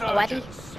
resurgence.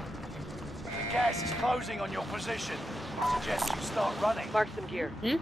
The gas is closing on your position. I Suggest you start running. Mark some gear. Hmm?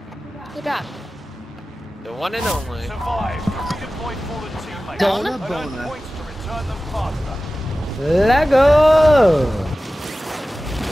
Good job. The one and only. Survive. Redeploy fallen teammates. Bona and bona. points to return them faster. Let go!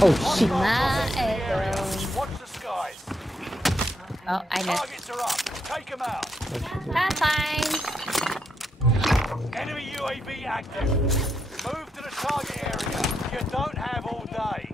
Oh shit. My arrow. Watch the skies. Oh, I missed. Targets are up. Take them out. That's fine. Enemy UAV active. Move to the target area. You don't have all day.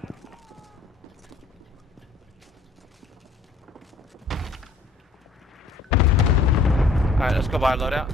Alright, let's go buy a loadout.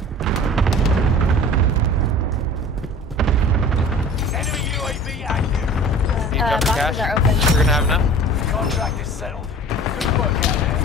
Enemy UAV active. Need Uh, jump boxes cash. are open. We're gonna have enough. Contract is settled. Good work out there.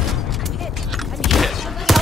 I was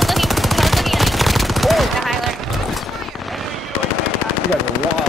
looking, I was looking at it. The highlight. Enemy UAV active. You guys are wild.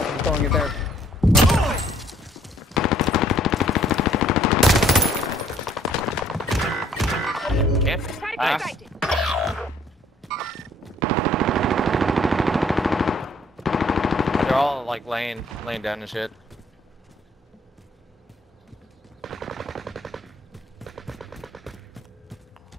Like laying, laying down and shit.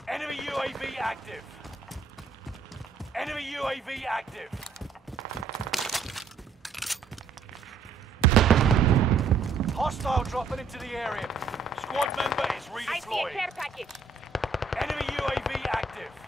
Enemy UAV active. Enemy UAV active. Hostile dropping into the area. Squad member is redeployed. I see a care package. Enemy UAV active.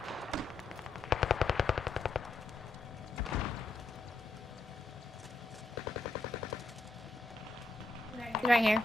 He's right here.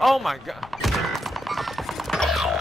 Oh my god.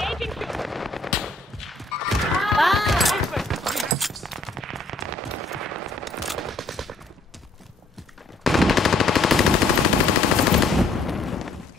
Engaging shoot.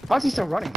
How's he still running?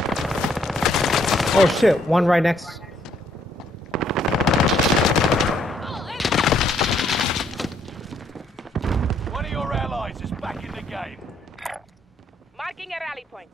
Oh shit, one right next. One of your allies is back in the game. Marking a rally point.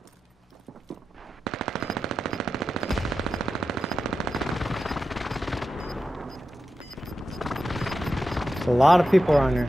There's a lot of people around here.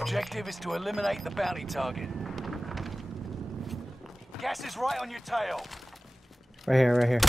Objective is to eliminate the bounty target. Gas is right on your tail. Right here, right here.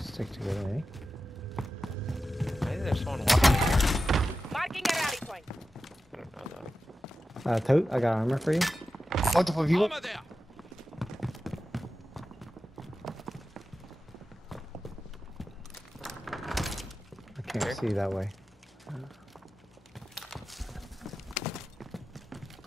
Stick together, eh? Maybe there's someone walking in here. Marking a rally point. I don't know though. Uh, Tote, I got armor for you. Multiple people. I can't Okay. see that way.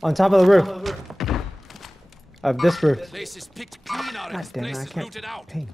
On top of the roof. Of this roof. Place is picked clean out. God This damn it, I is can't. looted out. Ping.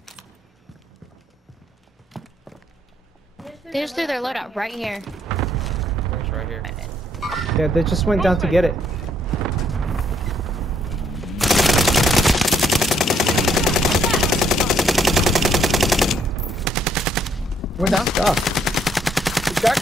They just threw their loadout right here. It's right here. Yeah, they just went down to get it. Went down. Stuff. He's back.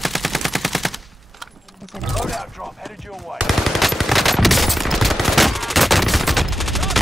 Loadout drop headed your way.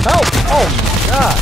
Help! Oh my god!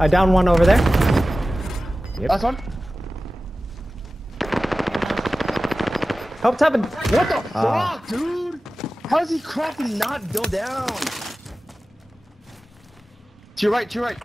I down one over there. Yep. Last one. Help Tevin! What the Ah. fuck, dude? How does he crack and not go down? To your right, to your right.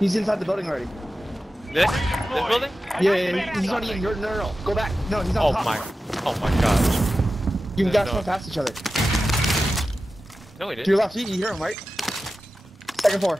He's inside the building already. This? This building? Yeah, yeah, yeah. He's already in your no, no, no. Go back. No, he's on Oh top. my. Oh my gosh. You guys went past each other. No, he To your didn't. left, you, you hear him, right? Second floor.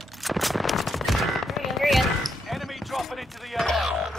Here he is. Enemy dropping into the AO.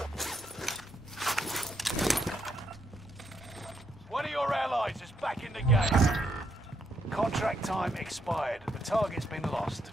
One of your allies is back in the game. Contract time expired. The target's been lost.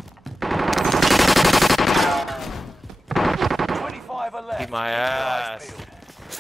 25 are left. Eat my ass.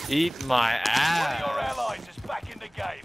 Eat my One of your ass. allies is back in the game.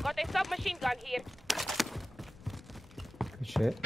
Got a submachine gun here. Good shit.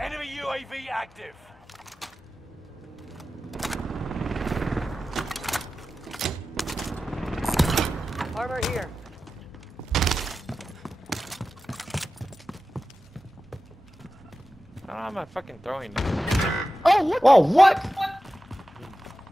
Enemy UAV active. Armor here. I don't have my fucking throwing. Oh, what? Whoa, what?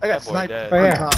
I got sniped. dead. Right on here. top.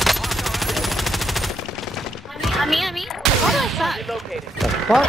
On me, on me, on me. How do I suck? Relocated. The fuck?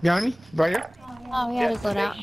Behind me? Right here? Oh, we gotta load out.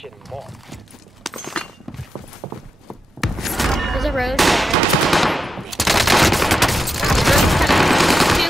There's a rose there. Rose coming. Two.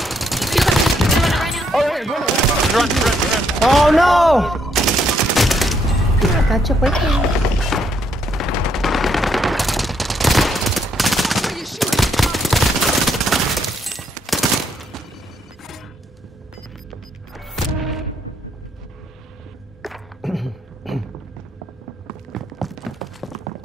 Two coming. Two running right now. Oh, Run, run, run. Oh no! Gotcha, waiting.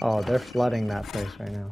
Oh, they're flooding that place right now.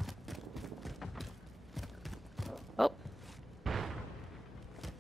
Oh,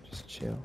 Just chill.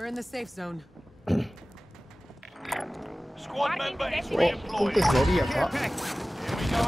We're in the safe zone. Squad Marking member is destination. I think redeployed. this lady up top. Here we go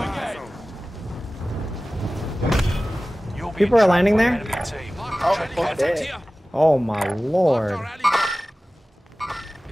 again. People are landing there? enemy team. Oh, fuck that. Oh my lord.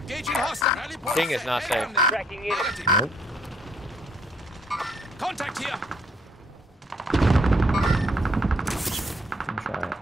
King is not safe. Nope. Contact here. Can try it.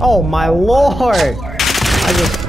Oh my lord! I just.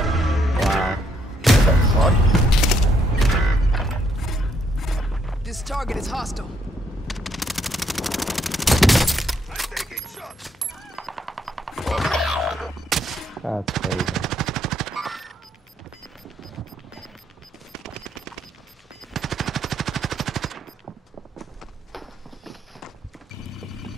Wow. This target is hostile.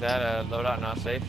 That a loadout not safe?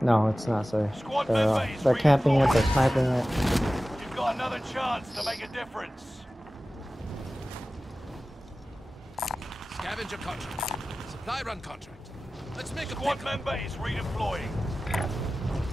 No, it's not safe. Squad They're, uh, they're camping it, they're sniping it. You've got another chance to make a difference. Scavenger contract. Supply run contract. Let's make a Squad member is redeploying.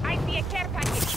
I see a care package.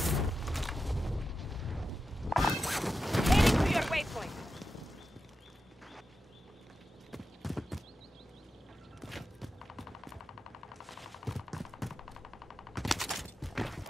Heading to your waypoint.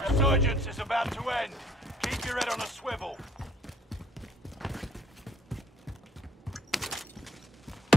Resurgence is about to end. Keep your head on a swivel.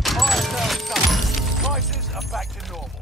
Fire sales done. Prices are back to normal.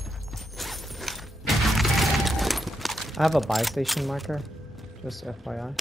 I have a buy station marker. Just FYI.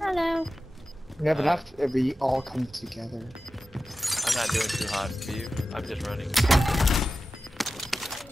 hello. We have enough if we all come together. I'm not doing too hot for you. I'm just running.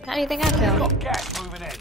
How do you think I feel? Got gas moving in.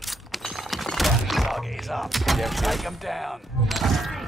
Target is up. Take them down.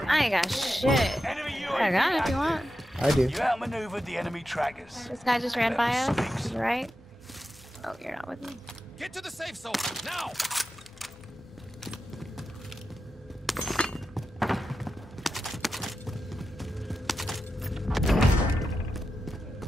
I ain't got shit. Enemy I got it if you want. I do. You outmaneuvered the enemy trackers. This guy just ran by us. To right. Oh, you're not with me. Get to the safe zone now.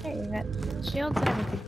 Hey, you got shields and everything.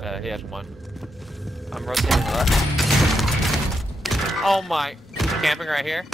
Uh, he has one. I'm rotating left. Oh my. Camping right here.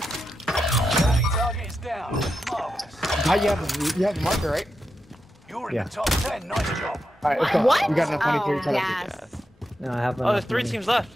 Bounty target is down. Marvelous. How you have you have a marker, right? You're in Yeah. the top 10. Nice job. Alright, let's go. What? We got enough money for Oh, your time. yes. No, I have Oh, there's three money teams left.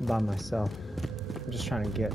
by myself. I'm just trying to get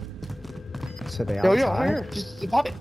to the Yo, yo, outside. right here. Just pop it.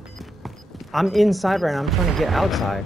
I'm inside right now. I'm trying to get outside.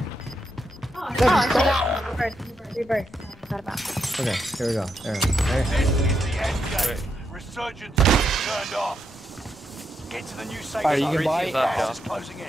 Oh, I forgot. Rebirth. Rebirth. Forgot about. Okay, here we go. There, there. This is the end game. Resurgence is turned off. Get to the new safe Alright, you zone. can buy- Gas Yeah. is closing in.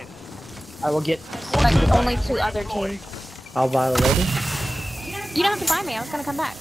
I will get. Like only two other teams. I'll buy the lady. You don't have to buy me. I was gonna come back.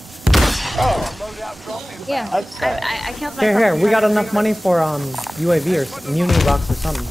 Oh, Loadout drop in. Yeah. That's I, I, I killed myself. Here, here. We got enough money for um UAV or s- muni box or something.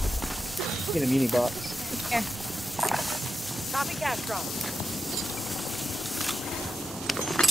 get a mini box. Here. Copy cash drop.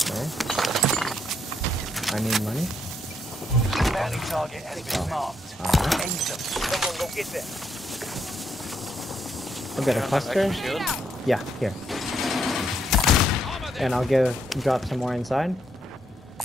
Okay. I need money. Bounty target has been marked. Alright. End them. Someone go get them. I'll get a cluster. Yeah, here. And I'll give drop some more inside.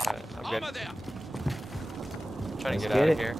Uh, I'm good. Armor there. Trying Let's to get, get out it. of here.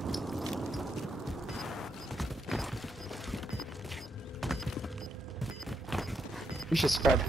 We should spread.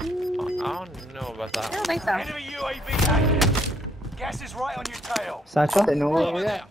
I don't know about that. I don't think so. Enemy UAV active. Gas is right on your tail. Satchel? They know where we're at.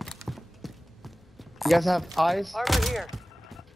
You guys have eyes? Armor here.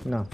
No.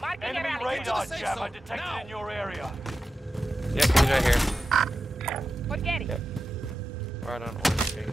Marking Enemy rally. radar safe jammer zone. detected Now. in your area. Yep, he's right here. Forget it. Yep. Right on orange screen.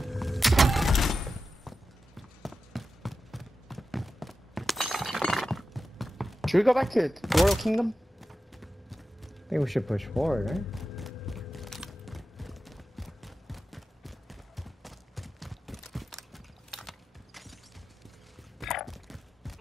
Should we go back to Royal Kingdom? I think we should push forward, right?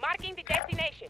Marking the destination.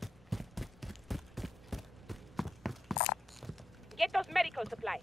Get those medical supplies.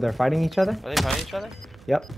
Oh, they're fighting each other? Are they fighting each other? Yep.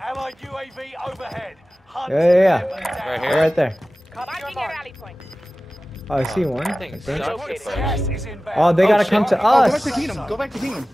Allied UAV overhead. Hunt Yeah, yeah, yeah. them down. Right They're here. right there. Marking your rally point. Oh, I see one. I think. sucks, but- Gas is. Oh, they gotta shit. come to Oh, go back us. to Kingdom. Go back to Kingdom.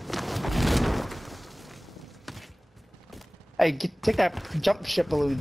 Hey, get, take that jump ship balloon.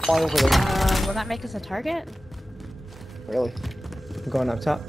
Fly over them. Uh, will that make us a target? Really? I'm going up top.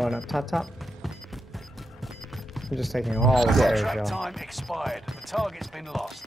Going up top, top. I'm just taking all the Track stairs, y'all. time expired. The target's been lost.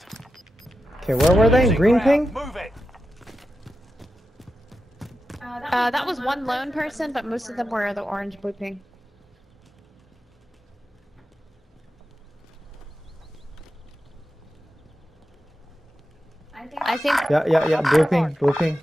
Okay, where were they? Green ground. ping? Move it. Uh, that was one lone person, but most of them were the orange blue ping. I think Yeah, yeah, yeah. Blue ping, blue ping.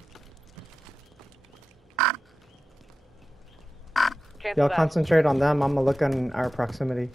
Y'all concentrate on them. I'm gonna look on our proximity.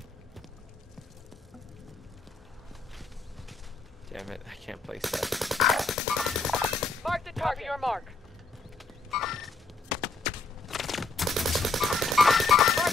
Damn it, I can't place that. Mark the target. Your mark.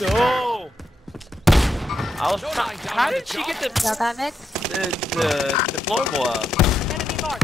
No! I was Don't try- lie down How did she get the, got that mix. the, the deployable up? Enemy mark.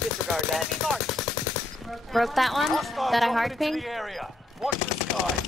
Disregard that. Enemy mark. Broke that one. That I dropping hard into ping. the area. Watch the skies.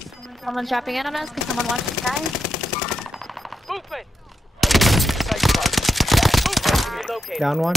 Someone dropping in on us. Can someone watch the sky? Movement. Safe Down one.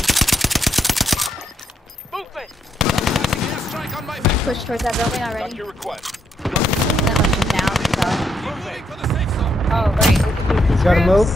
Movement. Airstrike on my vehicle. Push towards that building already. Your request. That one's down. So. Keep moving for the safe zone. Oh right. We can use these Gotta move.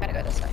Gotta go this way.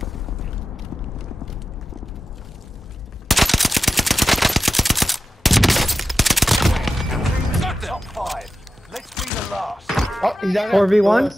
Top five. Let's be the last. Oh, he's down 4v1?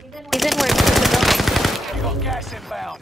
He's in where the building. You got gas inbound.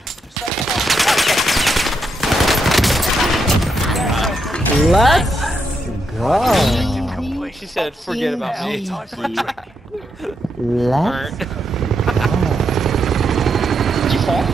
Let's go. She said, forget about me. Now, time for a drink. Let's. Burnt. Did you fall?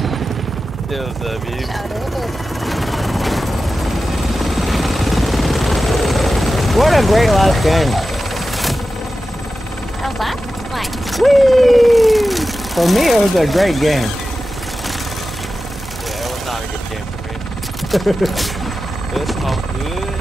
It was uh, a meme. What a great last game. Oh, last nice. Whee! For me, it was a great game. Yeah, it was not a good game for me. this all good.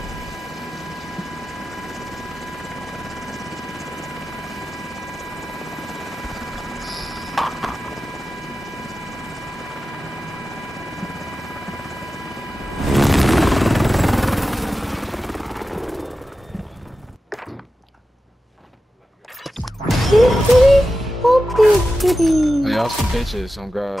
Y'all some bitches on God.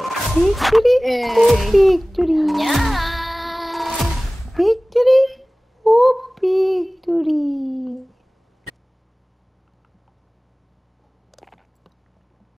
Yeah. Victory! Victory!